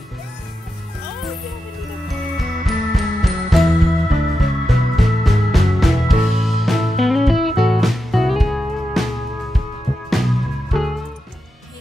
Hey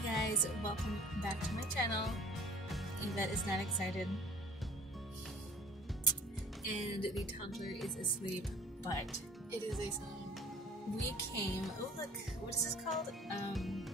guys, welcome back to my channel. Yvette is not excited. And the toddler is asleep, but it is a sign. We came, oh look, what is this called? Um,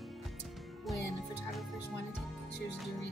when photographers want to take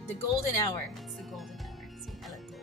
the golden hour. It's the golden hour. See, I like gold.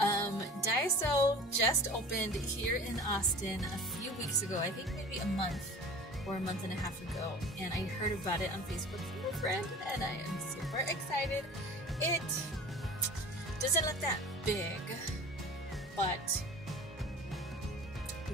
Um, Daiso just opened here in Austin a few weeks ago. I think maybe a month or a month and a half ago, and I heard about it on Facebook from a friend, and I am super excited. It doesn't look that big, but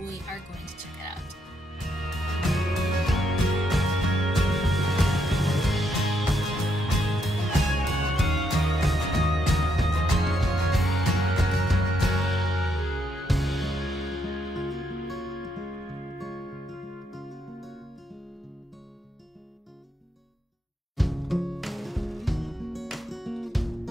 we are going to check it out.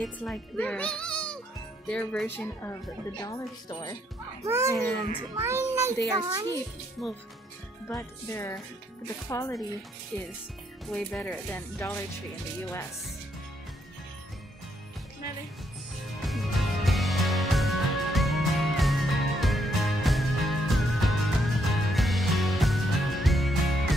It's like their their version of the dollar store, and they are cheap. Move, but their the quality is way better than Dollar Tree in the U.S. Nelly. Mm.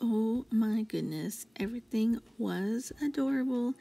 Oh my goodness, everything was adorable.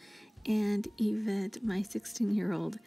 And Yvette, my 16 year old,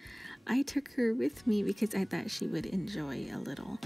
I took her with me because I thought she would enjoy a little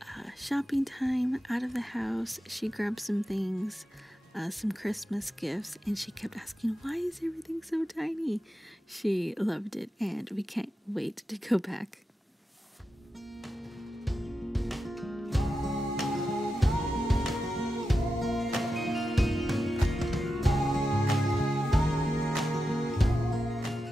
uh, shopping time out of the house. She grabbed some things, uh, some Christmas gifts, and she kept asking, Why is everything so tiny? She loved it, and we can't wait to go back.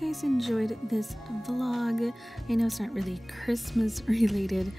Guys enjoyed this vlog. I know it's not really Christmas related.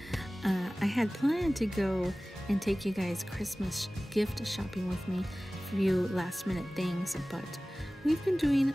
Uh, I had planned to go and take you guys Christmas gift shopping with me, a few last minute things, but we've been doing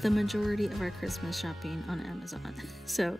the majority of our Christmas shopping on Amazon. So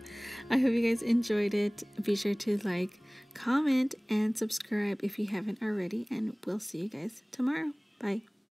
I hope you guys enjoyed it. Be sure to like, comment, and subscribe if you haven't already, and we'll see you guys tomorrow. Bye.